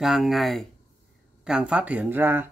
càng ngày càng phát hiện ra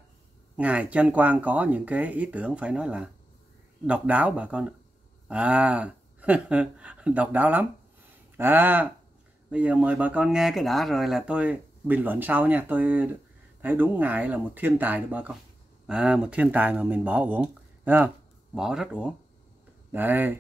ngài chân quang có những cái ý tưởng phải nói là độc đáo bà con à độc đáo lắm. À bây giờ mời bà con nghe cái đã rồi là tôi bình luận sau nha. Tôi thấy đúng ngài là một thiên tài đó bà con. À một thiên tài mà mình bỏ uổng thấy không? Bỏ rất uổng. Đây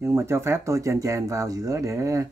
nhưng mà cho phép tôi chèn chèn vào giữa để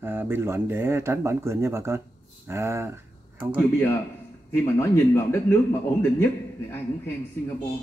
à, bình luận để tránh bản quyền nha bà con. À không có dụ bây giờ khi mà nói nhìn vào đất nước mà ổn định nhất thì ai cũng khen Singapore.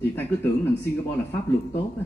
Thì ta cứ tưởng rằng Singapore là pháp luật tốt á.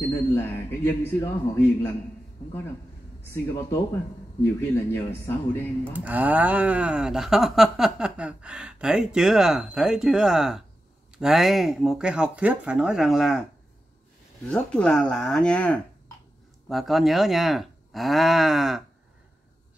Cho nên là cái dân xứ đó họ hiền lành. Không có đâu. Singapore tốt á nhiều khi là nhờ xã hội đen quá. À đó. Thấy chưa? Thấy chưa? Đây một cái học thuyết phải nói rằng là Rất là lạ nha. Bà con nhớ nha. À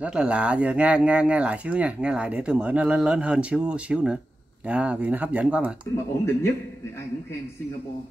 Rất là lạ Giờ nghe nghe nghe lại xíu nha Nghe lại để tôi mở nó lớn lớn hơn xíu xíu nữa. Đó, vì nó hấp dẫn quá mà. Lúc mà ổn định nhất thì ai cũng khen Singapore.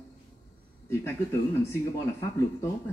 Thì ta cứ tưởng rằng Singapore là pháp luật tốt á.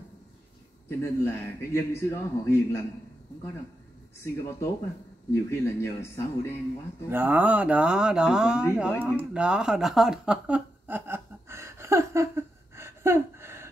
Cho nên là cái dân xứ đó họ hiền lành không có đâu. Singapore tốt á nhiều khi là nhờ xã hội đen quá tốt. Đó đó đó đó những- đó đó đó.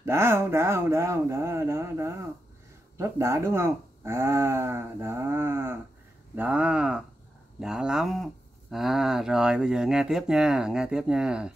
Đã không đã không đã không đã đó đó rất đã đúng không à đó. Đó. Đã lắm. À rồi, bây giờ nghe tiếp nha, nghe tiếp nha.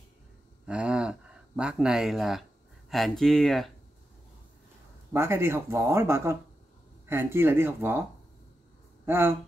À bác này là hèn chi à. bác ấy đi học võ đó bà con. Hèn chi là đi học võ. Thấy không?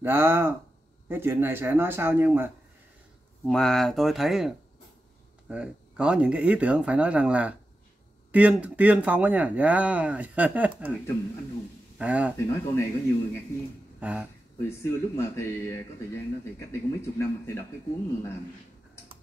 Đó. Cái chuyện này sẽ nói sau nhưng mà mà tôi thấy ờ, có những cái ý tưởng phải nói rằng là tiên tiên phong đó nha. Dạ. Yeah. anh hùng à, thì nói câu này có nhiều người ngạc nhiên. À, hồi xưa lúc mà thầy có thời gian đó thì cách đây có mấy chục năm thầy đọc cái cuốn là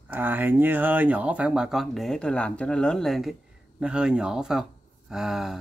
à hình như hơi nhỏ phải không bà con? Để tôi làm cho nó lớn lên cái nó hơi nhỏ phải không? À.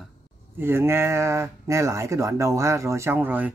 Bây giờ nghe nghe lại cái đoạn đầu ha rồi xong rồi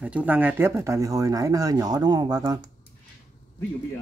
rồi chúng ta nghe tiếp tại vì hồi nãy nó hơi nhỏ đúng không bà con? Ví dụ bây giờ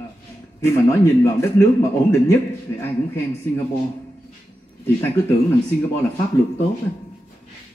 khi mà nói nhìn vào đất nước mà ổn định nhất thì ai cũng khen Singapore. Thì ta cứ tưởng rằng Singapore là pháp luật tốt á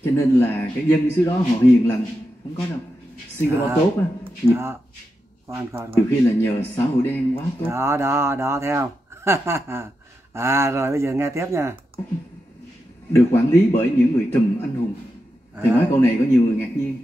cho nên là cái dân xứ đó họ hiền lành. Không có đâu. Singapore À. tốt á. Nhiều, đó. Khoan khoan nhiều khi là nhờ xã hội đen quá tốt. Đó đó đó thấy không? À rồi bây giờ nghe tiếp nha. Được quản lý bởi những người trùm anh hùng. Thì À. nói câu này có nhiều người ngạc nhiên.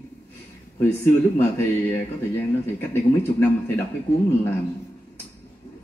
Hồi xưa lúc mà thầy có thời gian đó thì cách đây có mấy chục năm thầy đọc cái cuốn là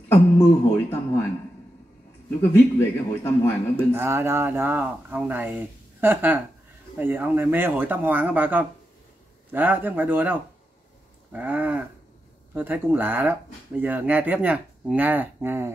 âm mưu hội tam hoàng. Lúc có viết về cái hội tam hoàng ở bên đó đó đó. Ông này bây giờ ông này mê hội tâm hoàng á bà con. Đó chứ không phải đùa đâu. À tôi thấy cũng lạ đó. Bây giờ nghe tiếp nha. Nghe nghe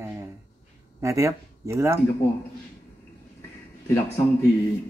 nghe tiếp. Dữ lắm. Singapore. Thì đọc xong thì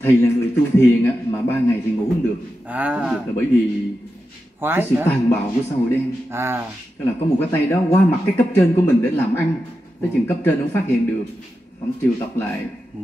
thầy là người tu thiền á mà ba ngày thì ngủ không được. À. Không được là bởi vì khoái cái sự đó. tàn bạo của xã hội đen. À. Tức là có một cái tay đó qua mặt cái cấp trên của mình để làm ăn. Tới chừng cấp trên ông phát hiện được. Ông triều tập lại. Ừ,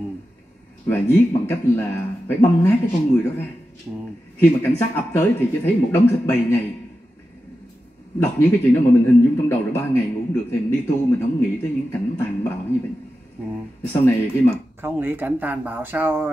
và giết bằng cách là phải băm nát cái con người đó ra. Ừ. khi mà cảnh sát ập tới thì chỉ thấy một đống thịt bầy nhầy. Đọc những cái chuyện đó mà mình hình dung trong đầu rồi ba ngày ngủ không được thì mình đi tu mình không nghĩ tới những cảnh tàn bạo như vậy. Ừ. sau này khi mà không nghĩ cảnh tàn bạo sao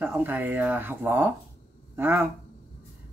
sao ông thầy à, học võ? Không?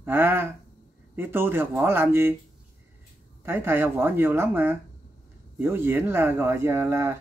À đi tu thì học võ làm gì? Thấy thầy học võ nhiều lắm mà. Biểu diễn là gọi là, là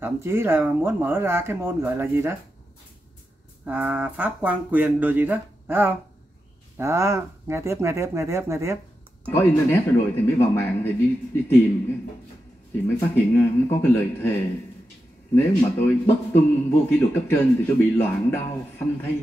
thậm chí là muốn mở ra cái môn gọi là gì đó à, pháp quan quyền đồ gì đó phải không? Đó nghe tiếp nghe tiếp nghe tiếp nghe tiếp. Có internet rồi, thì mới vào mạng thì đi đi tìm. Thì mới phát hiện ra nó có cái lời thề. Nếu mà tôi bất tuân vô kỷ luật cấp trên thì tôi bị loạn đao phanh thây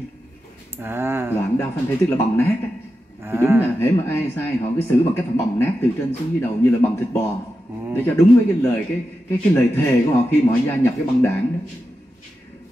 à, loạn đao phanh thây tức là bầm nát á. Thì à, đúng là hễ mà ai sai họ cứ xử bằng cách bầm nát từ trên xuống dưới đầu như là bầm thịt bò. Ừ. để cho đúng với cái lời cái cái cái lời thề của họ khi mà họ gia nhập cái băng đảng đó.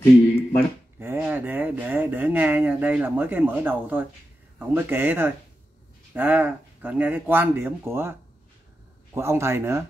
Thì bà để để để để nghe nha. Đây là mới cái mở đầu thôi. Không mới kể thôi. Đó còn nghe cái quan điểm của của ông thầy nữa.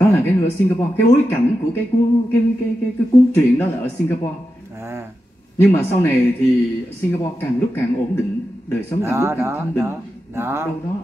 Đó là cái ở Singapore. Cái bối cảnh của cái cuốn cái cái cái cái cuốn truyện đó là ở Singapore. À. Nhưng mà sau này thì Singapore càng lúc càng ổn định. Đời sống càng Đó, lúc càng đó, thanh bình. đó, đó. đâu đó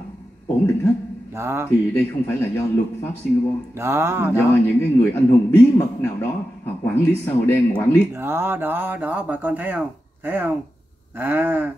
ổn định hết đó. Thì đây không phải là do luật pháp Singapore. Đó do đó. những cái người anh hùng bí mật nào đó họ quản lý xã hội đen mà quản lý. Đó đó đó. Bà con thấy không? Thấy không? À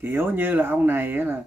kiểu như là ông này á là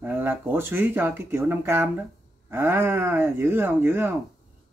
là cổ suý cho cái kiểu năm cam đó. À giữ không? Giữ không?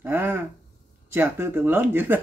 À chà tư tưởng lớn dữ. Đó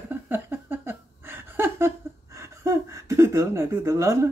tư tưởng này tư tưởng lớn đó.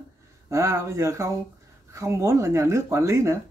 à bây giờ không không muốn là nhà nước quản lý nữa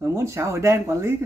mà muốn xã hội đen quản lý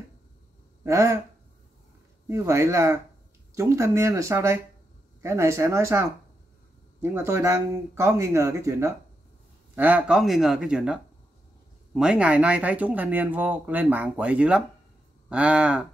đó. Như vậy là chúng thanh niên là sao đây? Cái này sẽ nói sao nhưng mà tôi đang có nghi ngờ cái chuyện đó. À, có nghi ngờ cái chuyện đó. Mấy ngày nay thấy chúng thanh niên vô lên mạng quậy dữ lắm. À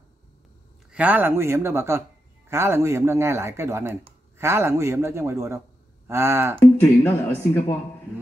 khá là nguy hiểm đó bà con. Khá là nguy hiểm đó nghe lại cái đoạn này, này. khá là nguy hiểm đó chứ không phải đùa đâu. À. Chuyện đó là ở Singapore. Ừ.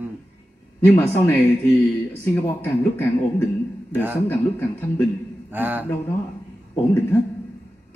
nhưng mà sau này thì Singapore càng lúc càng ổn định đời à. sống càng lúc càng thanh bình à. đâu đó ổn định hết.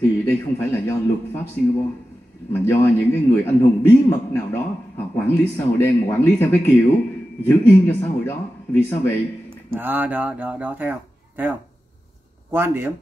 Thì đây không phải là do luật pháp Singapore mà do những cái người anh hùng bí mật nào đó họ quản lý xã hội đen mà quản lý theo cái kiểu giữ yên cho xã hội đó. Vì sao vậy? Đó đó đó đó thấy không? Thấy không? Quan điểm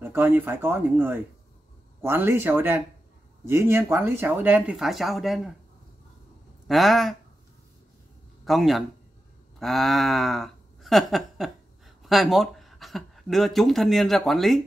là coi như phải có những người quản lý xã hội đen. Dĩ nhiên quản lý xã hội đen thì phải xã hội đen rồi. À, công nhận. À mai mốt đưa chúng thanh niên ra quản lý.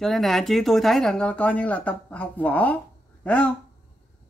Cho nên là chi tôi thấy rằng coi như là tập học võ thấy không?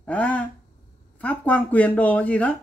À, pháp quan quyền đồ gì đó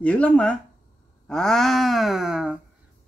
dữ lắm mà. À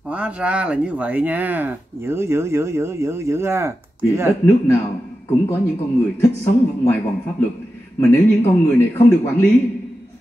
hóa ra là như vậy nha. Giữ giữ giữ giữ giữ giữ ha. Vì đất nước nào cũng có những con người thích sống ngoài vòng pháp luật. Mà nếu những con người này không được quản lý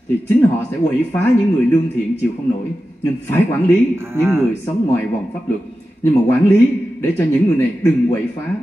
thì chính họ sẽ quậy phá những người lương thiện chịu không nổi. Nên phải quản lý à. những người sống ngoài vòng pháp luật nhưng mà quản lý để cho những người này đừng quậy phá.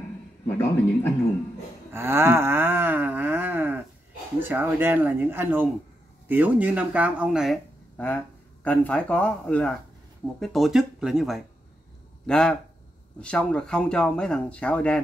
Và đó là những anh hùng. À à à. Những xã hội đen là những anh hùng kiểu như nam cam ông này. À, cần phải có là một cái tổ chức là như vậy. Đó xong rồi không cho mấy thằng xã hội đen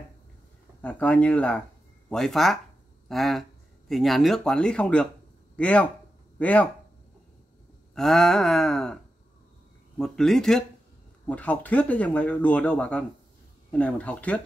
à, coi như là quậy phá. À, thì nhà nước quản lý không được. Ghê không? Ghê không? À, à. à. Một lý thuyết một học thuyết đấy chẳng phải đùa đâu bà con. Cái này một học thuyết.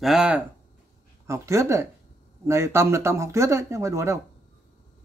Đó học thuyết đấy. Này tầm là tầm học thuyết đấy chứ không phải đùa đâu.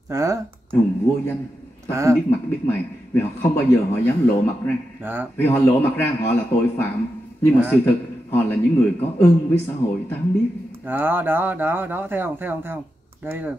Đó hùng vô danh. Ta không biết mặt biết mày. Vì họ không bao giờ họ dám lộ mặt ra. Đó. vì họ lộ mặt ra họ là tội phạm. Nhưng mà sự thật họ là những người có ơn với xã hội ta không biết. Đó đó đó đó. Thấy không thấy không thấy không? Đây là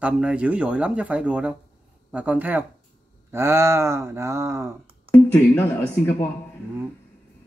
tầm này dữ dội lắm chứ phải đùa đâu. Bà con theo đó đó chuyện đó là ở Singapore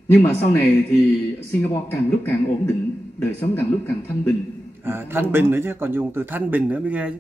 nhưng mà sau này thì Singapore càng lúc càng ổn định đời sống càng lúc càng thanh bình à, thanh bình nữa chứ còn dùng từ thanh bình nữa mới ghê chứ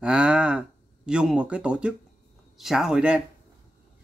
à dùng một cái tổ chức xã hội đen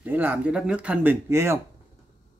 để làm cho đất nước thanh bình ghê không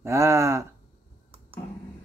à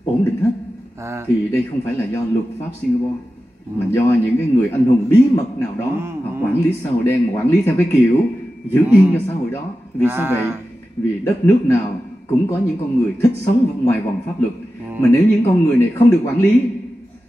ổn định hết à. thì đây không phải là do luật pháp Singapore ừ. mà do những cái người anh hùng bí mật nào đó ừ. họ quản lý xã hội đen mà quản lý theo cái kiểu giữ ừ. yên cho xã hội đó vì à. sao vậy vì đất nước nào cũng có những con người thích sống ngoài vòng pháp luật. Ừ. mà nếu những con người này không được quản lý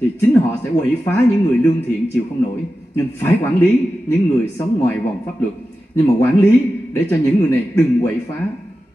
thì chính họ sẽ quậy phá những người lương thiện chịu không nổi. Nên phải quản lý những người sống ngoài vòng pháp luật. Nhưng mà quản lý để cho những người này đừng quậy phá.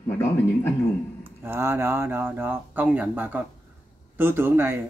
Và đó là những anh hùng. Đó đó đó đó. Công nhận bà con. Tư tưởng này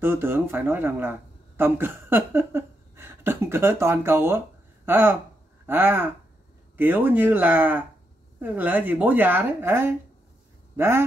tư tưởng phải nói rằng là tầm cỡ tầm cỡ toàn cầu á. Phải không? À kiểu như là là gì bố già đấy. Đấy đó.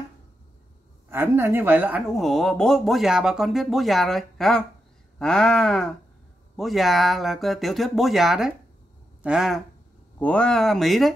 Ảnh như vậy là ảnh ủng hộ bố bố già, bà con biết bố già rồi phải không? À bố già là cái tiểu thuyết bố già đấy. À của mỹ đấy.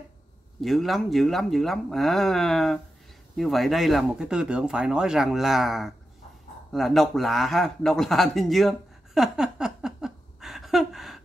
Dữ lắm dữ lắm dữ lắm. À như vậy đây là một cái tư tưởng phải nói rằng là là độc lạ ha, độc lạ bình dương.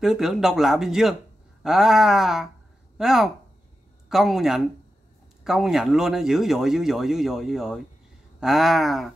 Tư tưởng độc lạ bình dương. À thấy không? Công nhận công nhận luôn á, dữ dội dữ dội dữ dội dữ dội. À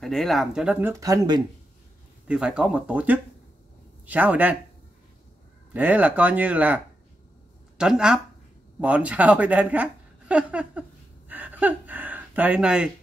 phải để làm cho đất nước thanh bình thì phải có một tổ chức, xã hội đen. Để là coi như là trấn áp bọn xã hội đen khác. Thầy này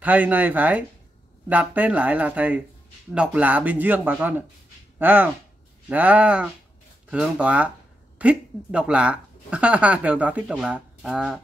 thầy này phải đặt tên lại là thầy độc lạ bình dương bà con ạ. Đó đó, thượng tọa thích độc lạ. đường đó tiếp tục là à,